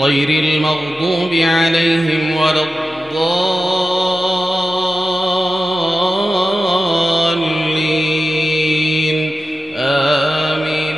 غير المغضوب عليهم ولا الضالين. آمين.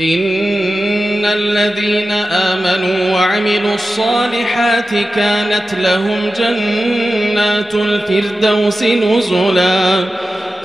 إن الذين آمنوا وعملوا الصالحات كانت لهم جنات الفردوس نزلا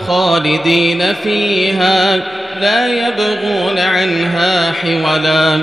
خالدين فيها لا يبغون عنها حولا.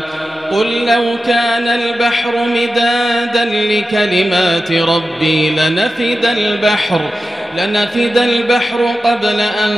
قل لو كان البحر مدادا لكلمات ربي لنفد البحر لنفد البحر قبل أن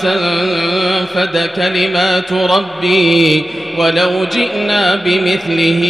تنفد كلمات ربي. ولو جئنا بمثله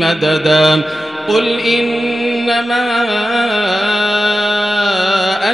مددا. قل إنما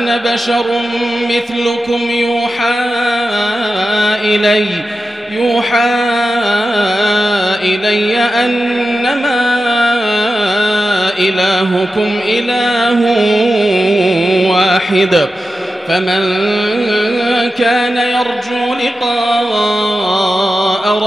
أنا بشر مثلكم يوحى إلي يوحى إلي أنما إلهكم إله واحد. فمن كان يرجو لقاء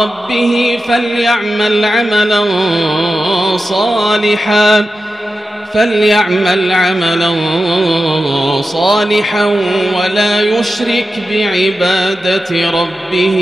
ربه فليعمل عملا صالحا. فليعمل عملا صالحا ولا يشرك بعبادة ربه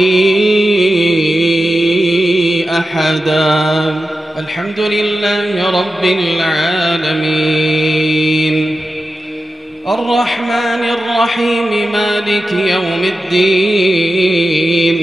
أحدا. الحمد لله رب العالمين. الرحمن الرحيم مالك يوم الدين.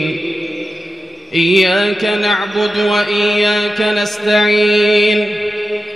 إياك نعبد وإياك نستعين.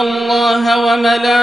الله وملائكته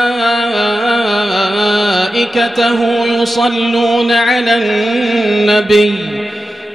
يصلون على النبي.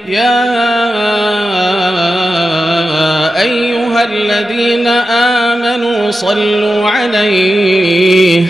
يا أيها الذين آمنوا صلوا عليه.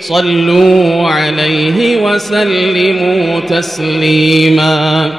صلوا عليه وسلموا تسليما.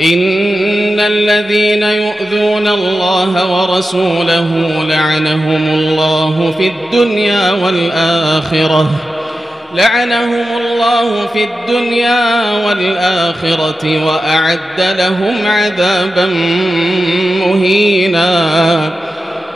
إن الذين يؤذون الله ورسوله لعنهم الله في الدنيا والآخرة لعنهم الله في الدنيا والآخرة وأعد لهم عذابا مهينا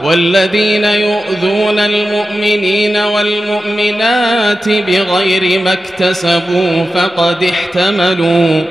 والذين يؤذون المؤمنين والمؤمنات بغير ما اكتسبوا فقد احتملوا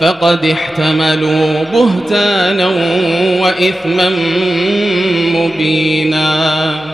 فقد احتملوا بهتانا وإثما مبينا.